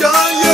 done you.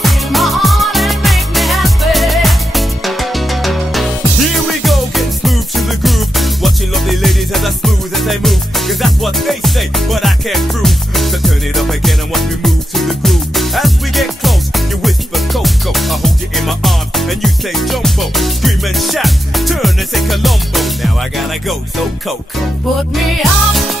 as I smooth as I move. Cause that's what they say, but I can't prove. So turn it up again and watch me move to the groove. As we get close, you whisper Coco. I hold you in my arms and you say Jamboo. Scream and shout, turn and say Colombo. Now I gotta go, so Coco. Put me up.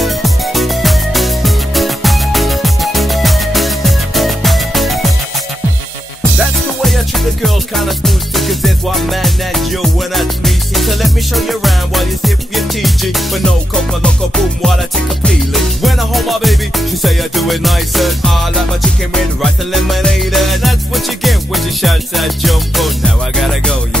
So let me show you around while you sip your TG. But no coke, loco boom while I take a peeling. When I hold my baby, she say I do it nicer. I like my chicken with rice and lemonade. And that's what you get when you shout that Jamboo. Now I gotta go, yeah.